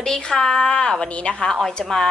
วัสดีค่ะ วันนี้นะคะออยจะมา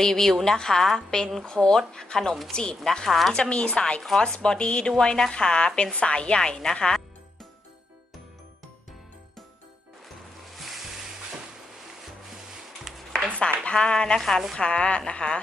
รีวิวนะคะ เป็นโค้ดขนมจีบนะคะที่จะมีสาย cross body ด้วยนะคะ เป็นสายใหญ่นะคะ เป็นสายผ้านะคะลูกค้านะคะ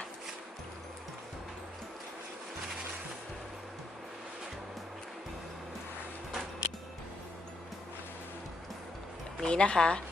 นี้นะคะ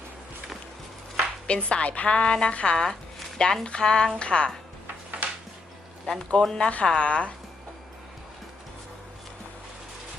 เป็นสายผ้านะคะ ด้านข้างค่ะ ด้านก้นนะคะ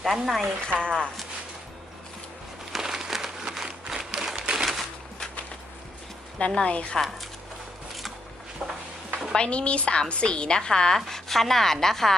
ด้านในค่ะ ด้านในค่ะใบนี้มี 3 สีนะคะ ขนาดนะคะ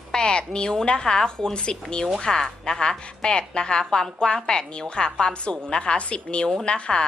8 นิ้วนะคะคูณ 10 นิ้วค่ะนะคะ8นะคะ ความกว้าง 8 นิ้วค่ะ ความสูงนะคะ 10 นิ้วนะคะ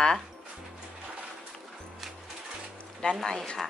ด้านในค่ะ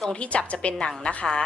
ตรงที่จับจะเป็นหนังนะคะ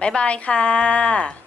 บ๊ายบายค่ะ